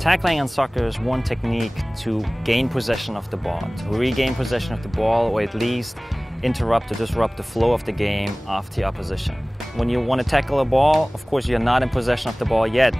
Tackling in soccer is one technique to gain possession of the ball, to regain possession of the ball, or at least interrupt or disrupt the flow of the game of the opposition. When you want to tackle a ball, of course, you're not in possession of the ball yet,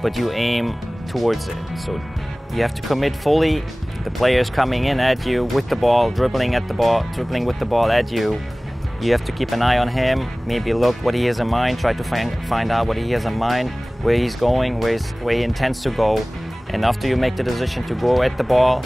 but you aim towards it. So you have to commit fully. The player is coming in at you with the ball, dribbling at the ball, dribbling with the ball at you. You have to keep an eye on him, maybe look what he has in mind, try to find, find out what he has in mind, where he's going, where, where he intends to go. And after you make the decision to go at the ball,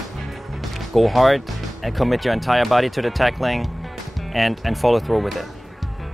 go hard and commit your entire body to the tackling and, and follow through with it.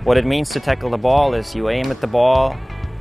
What it means to tackle the ball is you aim at the ball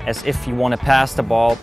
as if you want to pass the ball,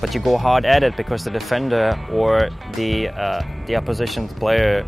but you go hard at it because the defender or the, uh, the opposition player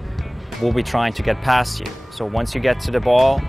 will be trying to get past you. So once you get to the ball,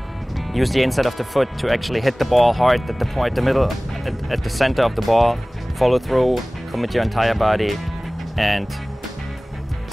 use the inside of the foot to actually hit the ball hard at the point, the middle, at, at the center of the ball, follow through, commit your entire body, and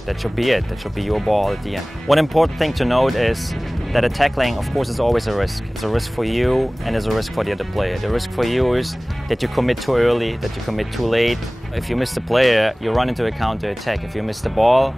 that should be it. That should be your ball at the end. One important thing to note is that a tackling, of course, is always a risk. It's a risk for you and it's a risk for the other player. The risk for you is that you commit too early, that you commit too late. If you miss the player, you run into a counter attack. If you miss the ball,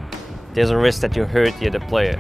there's a risk that you hurt the other player.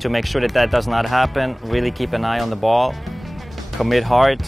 To make sure that that does not happen, really keep an eye on the ball, commit hard,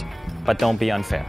but don't be unfair.